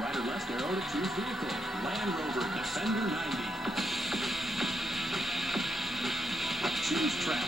Right or left arrow to choose vehicle. Land Rover Defender 90. Choose track.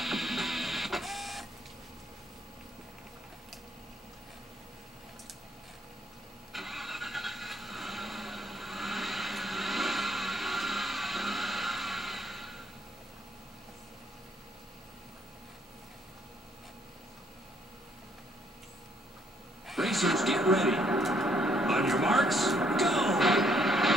Racers, get ready. On your marks, go!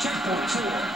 Checkpoint one.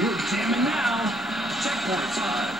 You're jamming now. Checkpoint five.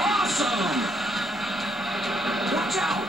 Awesome! Watch out!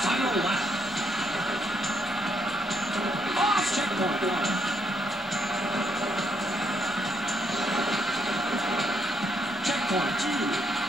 Final lap. Off checkpoint one. Checkpoint two.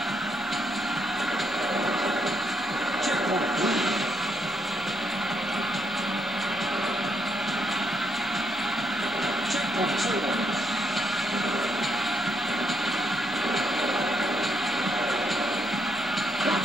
Watch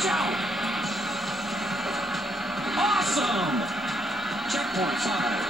out! Awesome! Checkpoint five.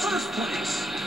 First place.